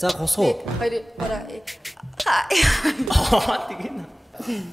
За гусгуу. Хоёр бараа. Тэгин.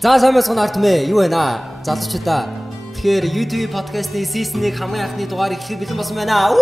За сайн байна арт мэ. Юу вэ наа? Залуучуудаа. Тэгэхээр YouTube podcast-ийн season 1 хамгийн анхны дугаар эхлэх бэлэн болсон байна.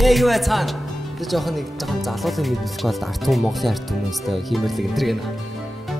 Ээ юу вэ цаана? Тэ жоохон нэг жоохон залуулын мэдүүлэх бол арт хүн Монголын арт хүмүүстэй хиймэрлэг энэ гэнэ.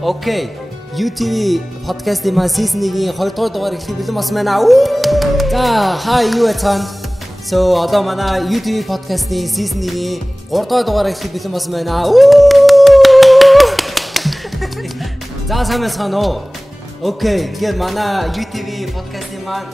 Окей. YouTube podcast-ийн маань season 1-ийн 2 дугаар дугаар эхлэх бэлэн болсон байна. За хай юу вэ цаана? So одоо манай YouTube podcast-ийн season 1-ийн 3 дугаар дугаар эхлэх бэлэн болсон байна. За сайн байна уу? Окей. Тэгээд манай YouTube podcast-ийн маань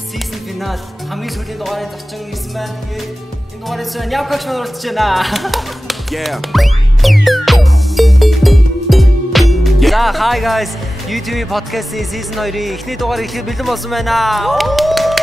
season final хамгийн сүүлийн дугаарыг зорчин ирсэн байна. Тэгээд энэ дугаараас Явкагч маань оролцож байна. Yeah. За hi guys. YouTube podcast-ийн season 2-ийн эхний дугаар эхлэх бэлэн болсон байна.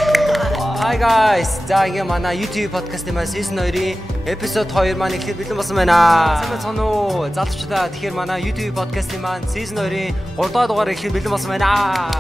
Hi guys. За ингээ манай YouTube podcast-ийн маань season 2-ийн episode 2 маань эхлэх бэлэн болсон байна. Сайн байна уу? Залуучдаа тэгэхээр манай YouTube podcast-ийн маань season 2-ийн 3 дахь дугаар эхлэх бэлэн болсон байна.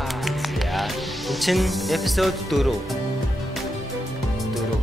За. Энэ чинь episode 4. 4.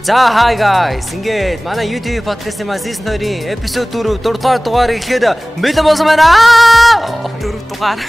За hi guys. Ингээд манай YouTube podcast-ийн маань season 2-ийн episode 4 4 дахь дугаар эхлэхэд бэлэн болсон байна. Дөрөв дугаар.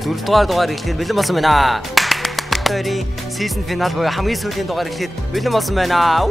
4 дугаар дугаар эхлэхэд бэлэн болсон байна. Хоёрын season final буюу хамгийн сүүлийн дугаар эхлэхэд бэлэн болсон байна.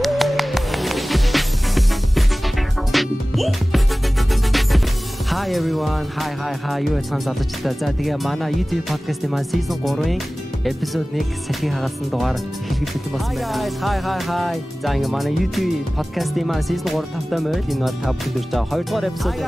Hi everyone. Hi hi hi. Юу яцхан залуучдаа. За тэгээ манай YouTube podcast-ийн маань season 3-ын episode 1 сахи хагалсан дугаар эхлэх бэлэн болсон байна. Hi guys. Hi hi hi. За ингээ манай YouTube podcast-ийн маань season 3 тавтай морил энэ бол тав бүлэрч байгаа 2 дугаар episode.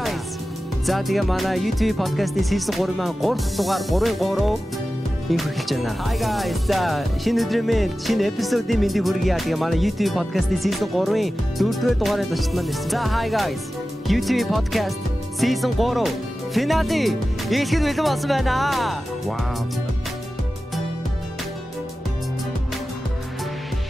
За тэгээ манай YouTube podcast-ийн season 3 маань 3 дугаар 3-ын 3 инх эхэлж байна. Hi guys. За шинэ өдрийн минь шинэ эпизодын мэндийг хүргье. Тэгээ манай YouTube podcast-ийн season 3-ын 4-р дугаарыг зочд маань ирсэн. За hi guys. YouTube podcast season 3 финале эхлэхэд бэлэн болсон байна. Wow.